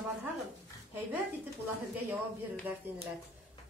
машинасына барһагыз, һәйбәт итеп улар һеҙгә яуап бирерләр тинеләр.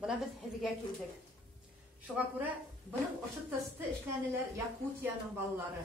Бына без һеҙгә килдек. Шуға күрә бының ошо тысты эшләнеләр Якутияның балалары.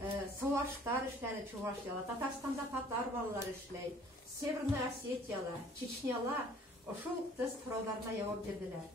Э, Сыуаштар эшләне Чувашияла, Татарстанда татар балалары эшләй, Северная Осетияла, Чечняла ошол тест һорауҙарына яуап бирделәр.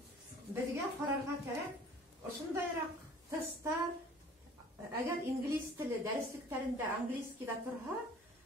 Беҙгә ҡарарға кәрәк, ошондайыраҡ тесттар, әгәр инглиз теле дәреслектәрендә английскийда торһа,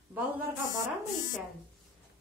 балаларға барамы икән?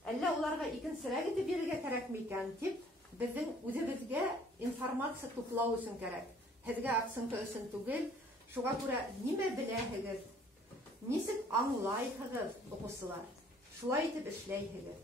Әллә уларға икенсерәк итеп бирергә кәрәкме икән? Тип, безнең үҙебеҙгә информация туплау өсөн кәрәк. Һеҙгә акценты өсөн түгел. Шуға күрә нимә беләһегеҙ? Нисек аңлайһығыҙ, уҡыусылар? Шулай итеп эшләйһегеҙ.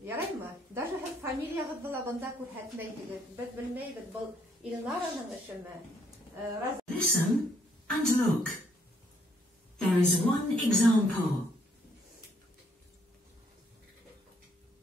Яраймы? Даже һеҙ фамилияғыҙҙы ла бында күрһәтмәйһегеҙ. Беҙ белмәйбеҙ, был Илнараның эшеме? Э, Раз- Listen and look. There is one example.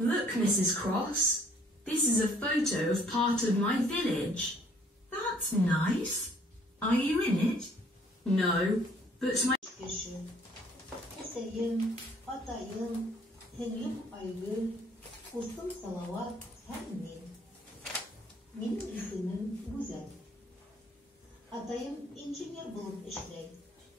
Look, Mrs. Cross, this is a photo of part of my village. That's nice. Are you in it? No, but my... Discussion.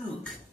Luke.